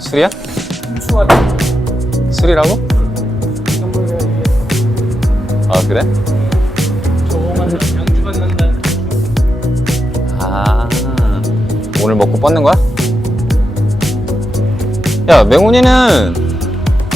수- 술이야? 추하다. 술이라고? 아 그래? 아 오늘 먹고 뻗는 거야? 야 명훈이는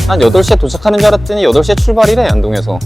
한 8시에 도착하는 줄 알았더니 8시에 출발이래 안동에서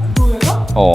안동에가? 어?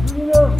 안동이면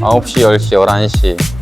3시 9시 10시 11시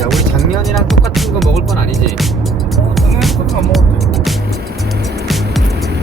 야 우리 작년이랑 똑같은 거 먹을 건 아니지? 어, 안.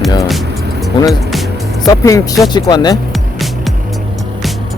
야 오늘 서핑 티셔츠 입고 왔네?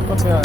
커피야.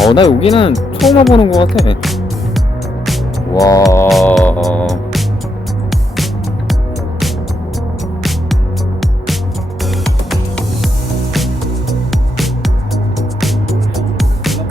어 나 여기는 처음 와보는 것 같아 와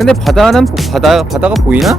근데 바다는 보- 바다 바다가 보이나?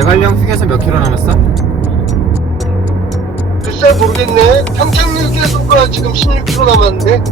대관령 휴게소 몇 킬로 남았어? 글쎄 모르겠네. 평창 휴게소가 지금 16km 남았는데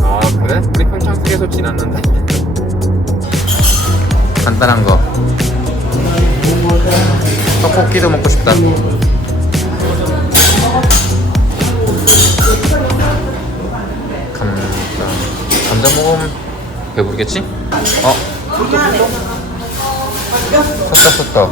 아 그래? 우리 평창 휴게소 지났는데 간단한 거 떡볶이도 먹고 싶다 감자 감자 먹으면 배부르겠지? 어? 섰다 섰다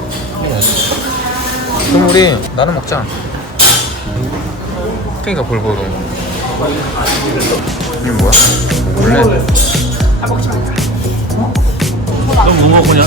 그럼 우리 나는 먹자 그러니까 골고루 이게 뭐야? 원래 넌뭐 먹을 거냐?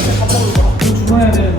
주문해야 돼.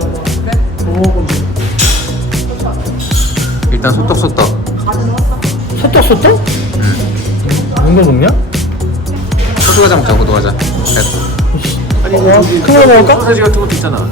뭐 먹을 건지. 일단 소떡소떡 소떡 소떡? 뭔거 먹냐? 소주 과자 먹자 고도 과자 됐어 아니 뭐야? 큰거 먹을까? 소세지 같은 것도 있잖아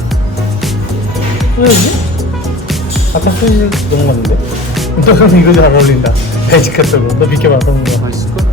소세지? 아까 소세지 너무 많은데? 너 그럼 이거 잘 어울린다. 거. 너 비켜봐 그런 거. 맛있을걸?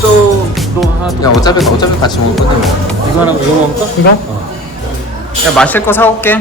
소떡도 하나 야 어차피 어차피 같이 먹을 건데 뭐. 이거 하나 이거 먹을까? 이거? 야 마실 거 사올게 야,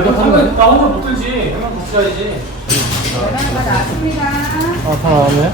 이거 하는 나 혼자 먹든지. 형만 같이 가야지. 아, 다 나왔네?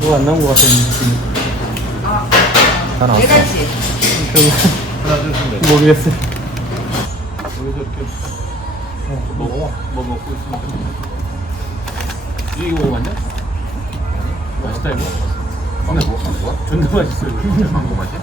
뭐가 안 나온 것 같은 느낌. 다 나왔어 그럼 모르겠어. 뭐, 뭐 먹고 있으니까 이거 먹어봤냐? 맛있다 이거? 근데 뭐 뭐야? 존나 맛있어 이거 망고 맛이야?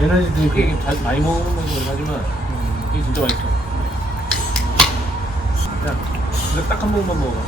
에너지 드링크 이게 자- 많이 먹는 거긴 하지만 이게 진짜 맛있어. 야 이거 딱한 모금만 먹어봐.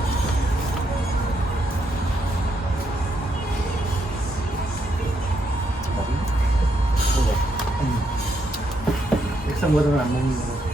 액상보다는 안 먹는 거.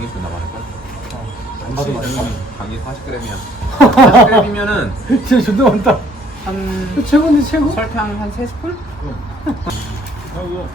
당이 좀 나가니까 안 봐도. 당이 40g이야 40g이면은 진짜 존나 많다. 한 최고인데 최고? 설탕 한 3스푼? 아이고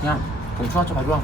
그냥 봉투 한쪽 가져와 야.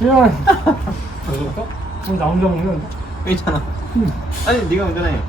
이거 뭐나 혼자 먹는 거? 있잖아 아니 네가 운전해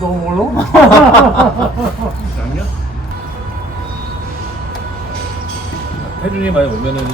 너 몰라? 양념? 혜준이 만약 오면은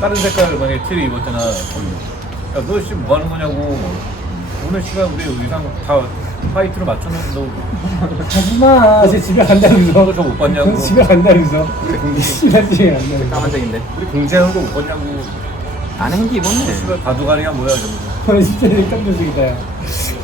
다른 색깔 만약에 티를 입었잖아 야 너 씨 뭐 하는 거냐고 오늘 시간 우리 의상 다 화이트로 맞췄는데 너 하지마. 쟤 집에 간다면서. 저못 봤냐고 집에 간다면서. 씨발 집에 간다면서. 까만색인데 우리 공세하는 거 못 봤냐고 안에 hin지 입었네 씨발 바둑아리가 뭐야 저거 오늘 진짜 이렇게 깜짝이다. 야.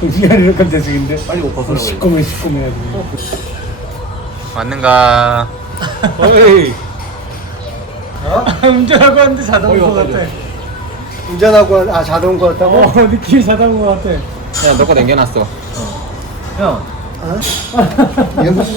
미안 이렇게 깜짝인데. 빨리 옷 벗으라고. 시꺼매 시꺼매야지. 맞는가 어이 운전하고 왔는데 자전거 같아. 운전하고 아 자동거 같다고? 어, 느낌이 자전거 같아. 야, 너거 남겨놨어. 형, 얘 무슨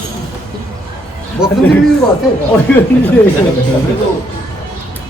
뭐 흔들리는 거 같아. 어, 이거 이게 그래도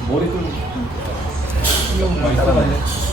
머리 좀 신경 많이 써가지고.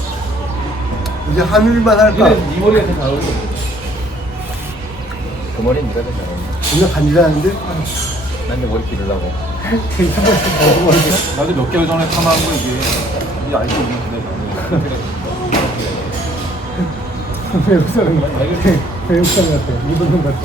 이제 하늘만 할까? 네 머리가 더잘 어울려. 그 머리는 네가 더 잘 어울려. 존나 간지나는데? 난내 머리 기르려고. 나도 몇 개월 전에 거 이게. 이 알고 있는데. 외국 사람 같아. 외국 사람 같아.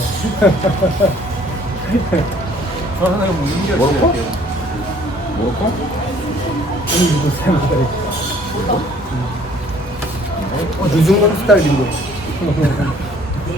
저 모로코? 모로코? 아니, 이분 사람 같아. 어, 누중간 스타일인데.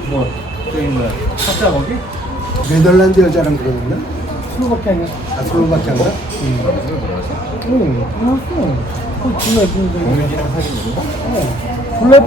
뭐 저기 뭐야? 탑자 거기? 네덜란드 여자랑 그러는데? 술밖에 아니야. 아, 서울밖에 안 가? 응, 알았어. 그 존나 예쁜데. 공유진이랑 사귄 누구? 몰라.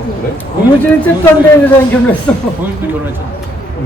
고무줄이 찝도 안 되는 여자랑 결혼했어. 공유진도 결혼했잖아.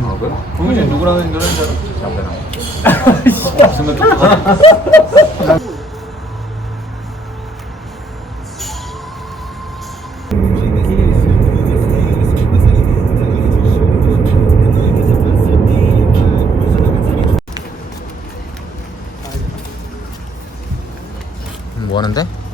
아 그래? 공유진 누구랑 결혼했는 줄 알아? 무슨 말 좀. 뭐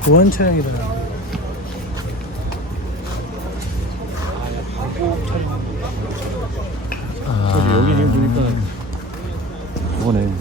보안 차량이다. 여기 지금 보니까 이거네.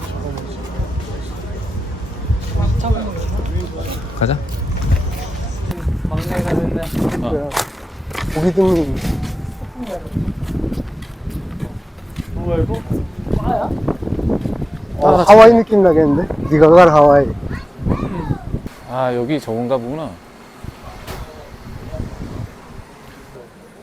가자. 고기 등 뭐야 이거? 어, 하와이 느낌 나겠는데? 네가 갈 하와이. 아, 여기 저건가 보구나.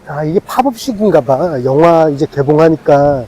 아, 이게 팝업식인가 봐. 영화 이제 개봉하니까.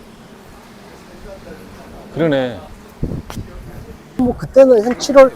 그러네. 뭐 그때는 한 7월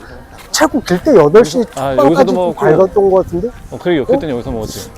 차고 길 때 8시 아, 초반까지 여기서도 좀 먹었고. 밝았던 것 같은데? 어, 그래, 그때는 여기서 먹었지.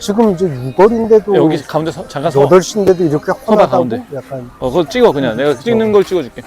지금 이제 6월인데도 여기 가운데 서, 잠깐 서. 8시인데도 이렇게 환하다고? 가운데. 약간 어, 그거 찍어, 그냥. 내가 찍는 걸 찍어줄게.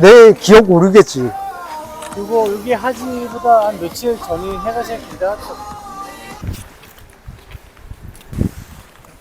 내 기억 오르겠지. 그리고 여기 하지보다 한 며칠 전이 해가 제일 길다.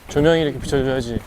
조명이 이렇게 비춰줘야지.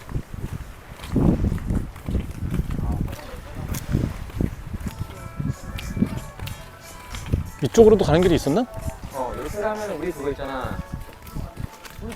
이쪽으로도 가는 길이 있었나? 어 이렇게 가면 우리 그거 있잖아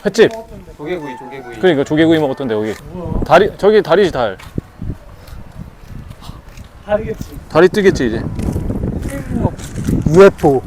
횟집. 조개구이 조개구이 그러니까 조개구이 먹었던데 여기. 다리 저기 다리지 달. 다르겠지. 다리 뜨겠지 이제. UFO.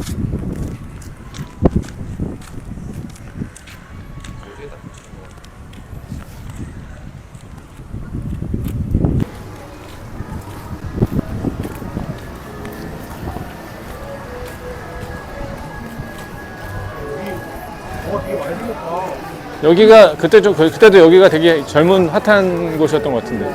여기가 그때 좀 그- 그때도 여기가 되게 젊은 핫한 곳이었던 것 같은데.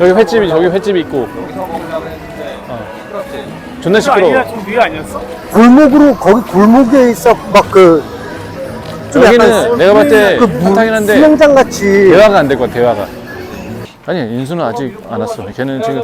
여기 횟집이 저기 횟집이 있고. 존나 시끄러워. 좀 위에 아니었어? 골목으로 거기 골목에 있어 막그 여기는 내가 봤을 때그 무- 핫하긴 한데 수영장 같이 대화가 안 될 것 같아 대화가. 아니 인수는 아직 안 왔어. 걔는 지금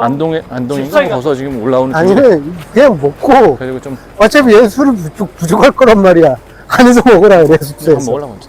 안동에 안동인가 거기서 지금 올라오는 중이야. 그냥 먹고 그래가지고 좀 어차피 얘 술이 부족, 부족할 거란 말이야 안에서 먹으라 그래 숙소에서 먹으려고 했지.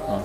어.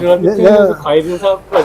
그런 야, 느낌에서 야. 과일을 사갖고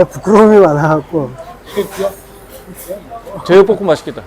야 부끄러움이 많아갖고 제육볶음 맛있겠다.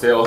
제가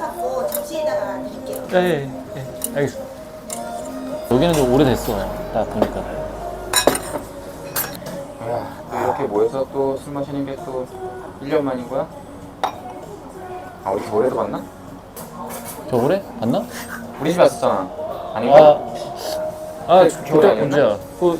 갖고 접시에다가 드릴게요. 예, 예, 예. 알겠어. 여기는 좀 오래됐어. 딱 보니까. 또 이렇게 모여서 또 술 마시는 게 또 1년 만인 거야? 아 우리 겨울에도 봤나? 겨울에 봤나? 우리 집에 왔었잖아 아닌가? 아, 아, 네, 겨울에 언제야? 그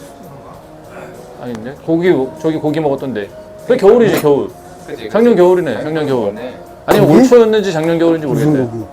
아닌데? 고기 저기 고기 먹었던데. 그 겨울이지 겨울. 그치, 작년 겨울이네. 작년 겨울. 네. 아니면? 올 초였는지 작년 겨울인지 무슨 모르겠네. 고기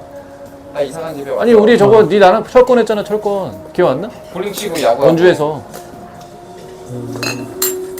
나 이상한 집에 왔어 아니 우리 저거 네 나랑 철권 했잖아 철권. 기억 안 나? 볼링 치고 야구 건주에서.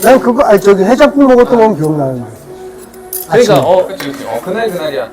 난 그거 아니 저기 해장국 먹었던 건 기억나는데 그러니까 어 그치 그치 어 그날 그날이야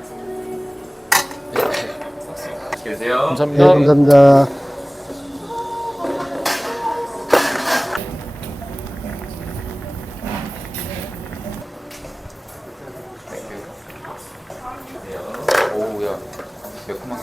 계세요 네 감사합니다. 감사합니다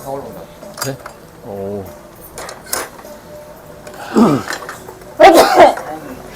그래? 오.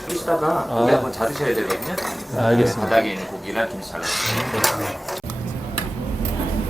드시다가 고기 한번 자르셔야 되거든요. 알겠습니다. 바닥에 있는 고기랑 김치 잘라.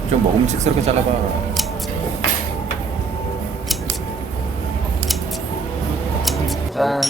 좀 먹음직스럽게 잘라봐. 짠.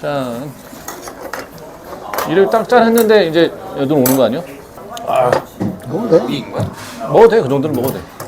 짠. 이를 딱짠 했는데 이제 여든 오는 거 아니야? 먹어도 돼? 고기인 거야? 먹어도 돼. 그 정도는 먹어도 돼.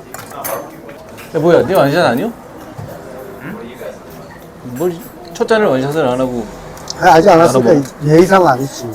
야, 뭐야? 네 완샷 아니요? 뭘첫 잔을 완샷을 안 하고 아, 아직 안 왔으니까 예의상 안 했지.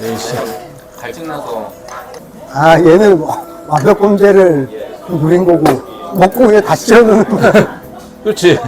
에이씨. 갈증 나서 아, 얘는 뭐 완벽 범죄를 누린 거고, 먹고 그냥 다시 저러는 거야. 그렇지.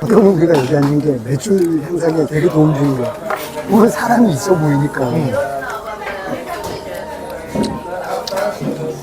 그러면 우리가 얘기하는 게 매출 향상에 되게 도움 주는 거야. 오늘 사람이 있어 보이니까.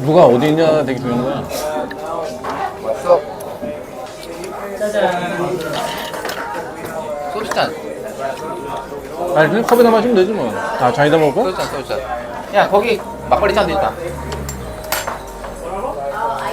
누가 어디 있냐 되게 중요한 거야. 소주잔. 아니 그냥 컵에다 마시면 되지 뭐. 아 잔에다 먹을 거야? 소주잔, 소주잔. 야, 거기 막걸리 잔도 있다.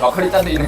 막걸리 잔도 있네.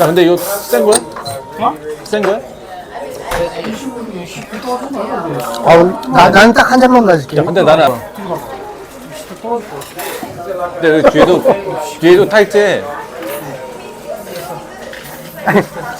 야 근데 이거 센 거야? 센 거야? 어, 나, 나는 딱 한 잔만 마실게. 야 근데 나는 근데 여기 뒤에도 뒤에도 타이트해.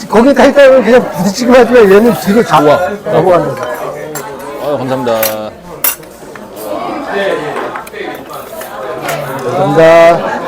거기 가 있다면 그냥 부딪히기만 하지만 얘는 뒤로 잡아. 넘어간다. 아 감사합니다. 감사합니다.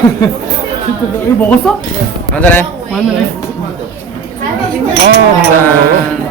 이거 먹었어? 한잔해. 맞네. 어, 짠.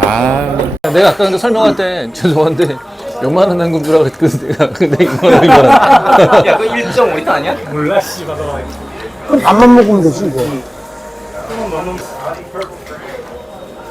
아, 내가 아까 근데 설명할 때 죄송한데 요만한 한금 주라고 했거든 내가 근데 이거는 이거는 야, 그거 1.5리터 아니야? 몰라, 씨발. 그럼 밥만 먹으면 되지, 이거.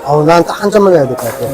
아우, 난딱한 잔만 해야 될 것 같아.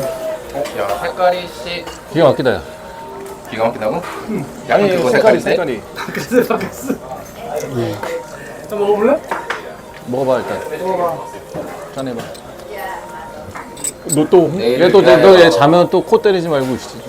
야, 색깔이 씨 기가 막히다 야. 기가 막히다고? 양은 그거 색깔인데? 바카스, 바카스. 너 먹어볼래? 먹어봐 일단. 짠해봐. 너또 내일 얘 또. 너얘 자면 또 코 때리지 말고 있지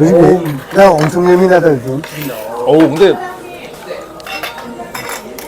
요즘 그냥 엄청 예민하다, 요즘. 어우 근데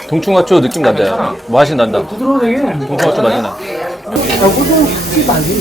동충하초 느낌 난다 야. 맛이 난다. 부드러워 되게. 동충하초 맛이 나. 아, 호동 티 많이.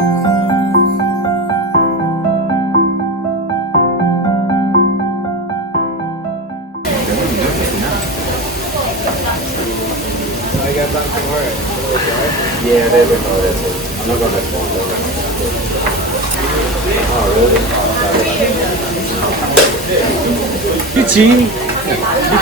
지인, 이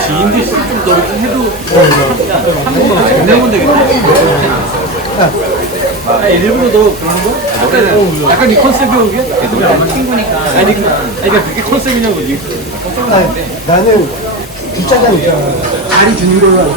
지인도 좀 너렇게 해도 한국어 안 해본 되겠다. 아, 일부러 너 그러는 거? 약간, 약간 이 컨셉이 오게? 우리 친구니까. 아니, 그- 아니, 그러니까 그게 컨셉이냐고. 이게. 아, 나는 뒷짜장 있잖아. 다리 주는 걸로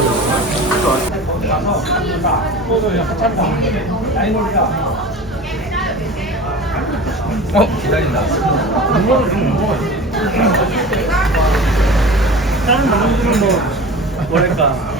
어. 어, 기다린다. 다른 분들은 뭐, 뭐랄까.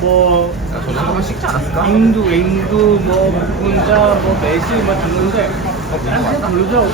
뭐, 야, 저 정도면 식지 않았을까? 인도, 인도, 뭐, 분자, 뭐, 매실, 막 듣는데, 다 모르죠.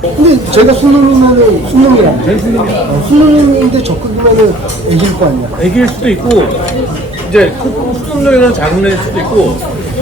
근데 제가 순놈이면은 순놈이야. 제 순놈이야. 어, 순놈인데 적극이면은 애기일 거 아니야. 애기일 수도 있고 이제 수능이는 작은 애일 수도 있고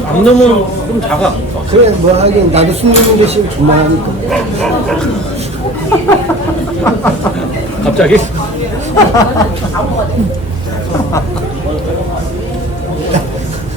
암놈은 좀 작아. 그래, 뭐 하긴 나도 순놈인데 지금 존망하니까. 갑자기?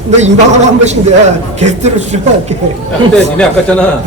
너 인방으로 한 번씩 내가 게스트로 출연할게. 근데 니네 아까 있잖아.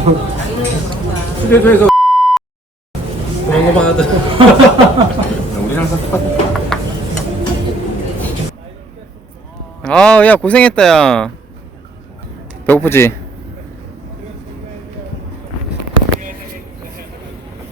휴게소에서 먹어봐 하든. 우리랑 똑같아. 아, 야 고생했다 야. 배고프지?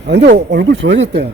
아, 근데 얼굴 좋아졌다. 야.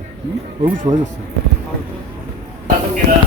얼굴 좋아졌어.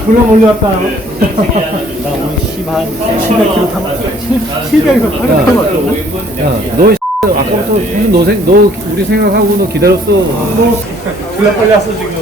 물려 몰려왔다. 나 오늘 10한 700kg 타봤어. 700에서 800kg 타봤어. 야, 너 아까부터 무슨 너 생, 너 우리 생각하고 너 기다렸어. 졸 라 빨리 왔어 지금.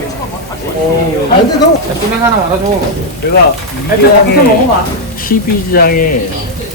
아, 근데 너 소맥 하나 말아줘. 애들 밥부터 먹어봐. TV장에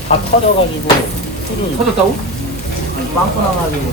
다 터져가지고 터졌다고? 빵꾸 나가지고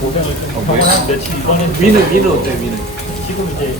고생을 좀 며칠 이번에 미는 미는 어때 미는? 지금 이제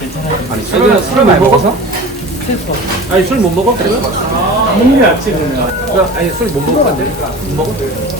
괜찮아요. 아니 술을 술을 많이 먹 었어? 아니 술 못 먹어? 그러면? 먹는 게 낫지 그러면. 아니 술 못 먹을 건데? 못 먹어?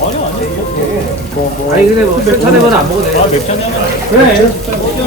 아니요 아니요. 아니 근데 뭐 술 차내면 안 먹어도 돼. 맥주 한잔 그래.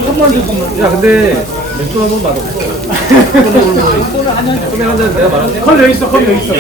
한번 조금만. 야 근데 맥주 한번 맛없어. 소맥 한잔 내가 말할게. 컵 여기 있어. 컵 여기 있어.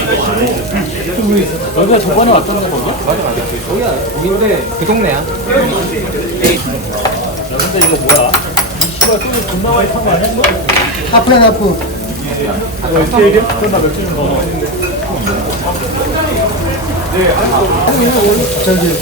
여기가 저번에 왔던 데 거기야? 맞아 맞아. 거기야 여기인데 그 동네야. 근데 이거 뭐야? 이 씨발 소리 존나 많이 탄거 아니야? 하프앤 하프. 저기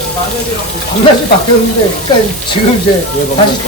방다시 바뀌었는데 그러니까 지금 이제 다시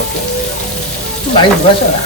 좀 많이 놀았잖아.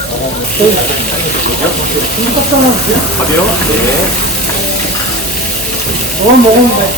뭐 먹으면 돼.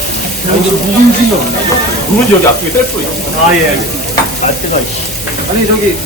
누군지 여기 앞쪽에 셀프 있어. 아 예. 아 뜨거 씨. 아니 저기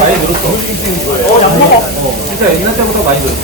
많이 늘었어. 어, 양 먹어. 어, 진짜 옛날 때보다 많이 늘었어.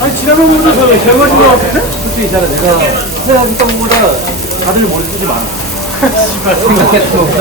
아니 지난번보다 저 결과진 것 같은데? 솔직히 있잖아 내가 생각했던 것보다 다들 머리숱이 많아.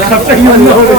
갑자기 안 나오네.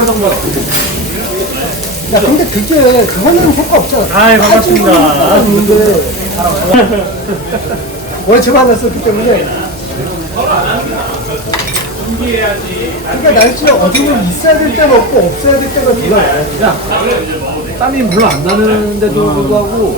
야 근데 그게 그거는 효과 없잖아. 아이 반갑습니다. 원래 제가 하나 썼기 때문에 그러니까 날씨가 어디는 있어야 될 때가 없고 없어야 될 때가 있어. 야, 땀이 별로 안 나는데도 불구하고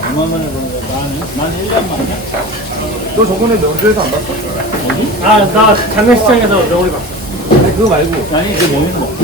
난 1년만 너 저번에 명주에서 안 봤어? 아나 장례식장에서 명월이 봤어. 아니 그거 말고 아니 이게 뭐는 뭐?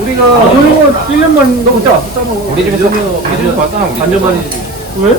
우리가 그리고 1년만 너 그때 왔었잖아. 우리 집에서 우리 집에서 왔잖아 우리. 반년 만이지. 왜?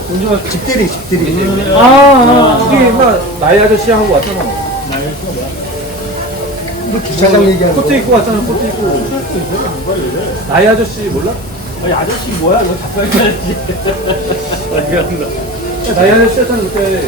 집들이 집들이. 아, 아, 이게 나 나이 아저씨 하고 왔잖아. 뭐 주차장 얘기하는 거. 코트 입고 왔잖아. 코트 입고. 나이 아저씨 몰라? 아니 아저씨 뭐야? 이거 답변해야지. 야, 나이 아저씨였잖아 그때.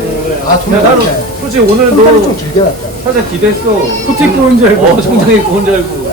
아 야, 나는 솔직히 오늘 손발이 좀너 길게 났다. 살짝 기대했어. 코트 입고 온 줄 알고. 어, 정장 입고 온 줄 알고.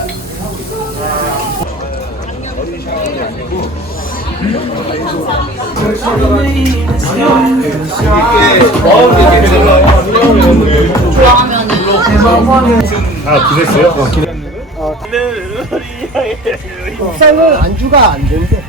옥상은 안주가 안 된대.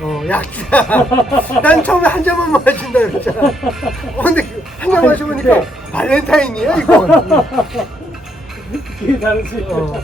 어, 약주. 난 처음에 한 잔만 마신다 그랬잖아. 어, 근데 한 잔 마셔보니까 발렌타인이야, 이거. 이게 다르지. 어.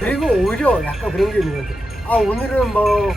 그리고 오히려 약간 그런 게 있는 것 같아. 아, 오늘은 뭐,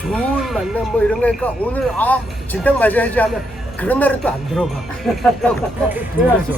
좋은 만남 뭐 이런 거니까 오늘, 아, 진탕 마셔야지 하면 그런 날은 또 안 들어가. 그래서.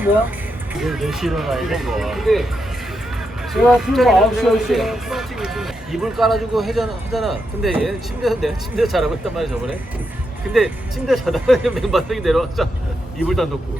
몇 시로 가야 돼? 근데 제가 술을 9시, 10시. 이불 깔아주고 하잖아, 하잖아. 근데 얘는 침대에서 내가 침대 자라고 했단 말이야 저번에. 근데 침대 자다가 그냥 맨바닥에 내려왔잖아. 이불도 안 덮고.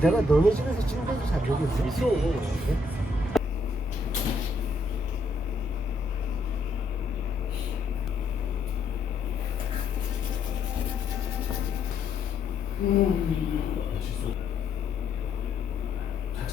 내가 너네 집에서 침대도 잘 적이 있어. 있어.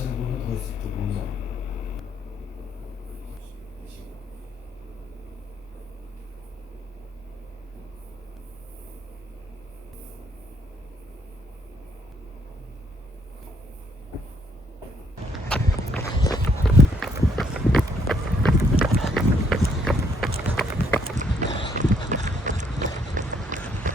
现在工作都是都工作。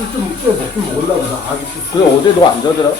술좀 꽤 먹긴 먹었나 보다. 아기 술. 근데 어제 너 안 자더라?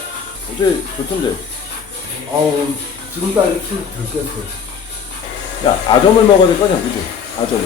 어제 좋던데. 아우, 지금도 아직 술 들겠어. 야 아점을 먹어야 될 거냐 그지? 아점을.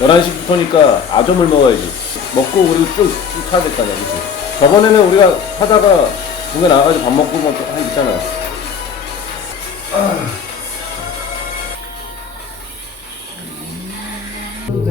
11시부터니까 아점을 먹어야지. 먹고 그리고 쭉쭉 타야 될 거 아니야 그지? 저번에는 우리가 하다가 공에 나가가지고 밥 먹고 뭐한 있잖아.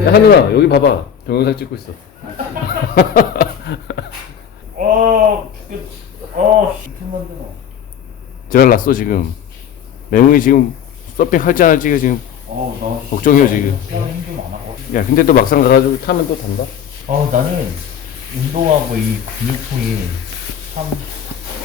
야, 한누나 여기 봐봐 동영상 찍고 있어. 지랄 났어 지금. 맹웅이 지금 서핑 할지 안 할지가 지금 걱정이요 지금. 야 근데 또 막상 가가지고 타면 또 단다. 어 나는 운동하고 이 근육통이 참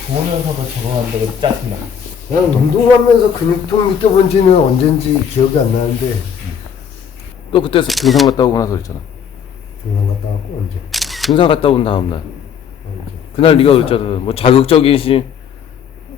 좋으면서도 적응한다고 짜증나. 그냥 운동하면서 근육통 느껴본 지는 언젠지 기억이 안 나는데 또 그때 등산 갔다 오고 나서 그랬잖아. 등산 갔다 왔고 언제? 등산 갔다 온 다음 날. 그날 네가 그랬잖아. 뭐 자극적인 시,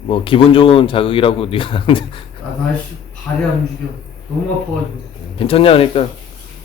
뭐 기분 좋은 자극이라고 네가 하는데 아 날씨 발이 안 움직여. 너무 아파가지고. 괜찮냐 하니까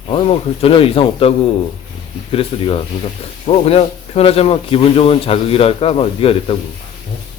아뭐 전혀 이상 없다고 그랬어 네가. 그래서 뭐 그냥 표현하자면 기분 좋은 자극이랄까 막 네가 냈다고.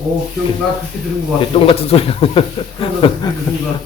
어 기억 나 그렇게 들은 거 같아. 내똥 같은 소리야. 그렇게 들은 거 같아.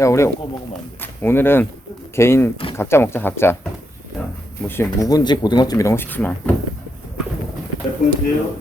야 우리 오늘은 개인 각자 먹자 각자 뭐시 묵은지 고등어찜 이런 거 시키지 마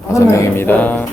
다섯 명입니다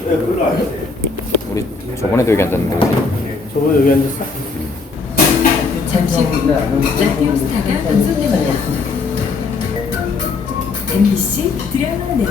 우리 저번에도 여기 앉았는데 그지? 저번에 여기 앉았어? 잠시 후 라디오스타가 방송됩니다. MBC 드라마 넷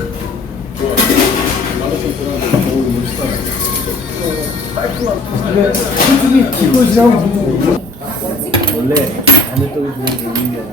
원래 안에 떡이 주는 게 의미야.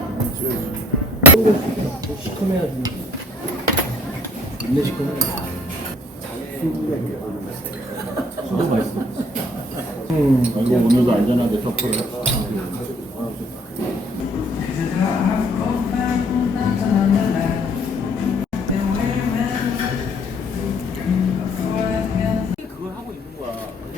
시커매야지. 인내 시커매. 술도 맛있어. 음, 이거 오늘도 안전하게 섞어요.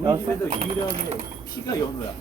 우리 집에도 유일하게 피가 연우야.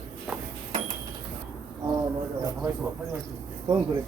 아 맞아. 야 가만 있어봐. 빨리 마시. 그건 그래.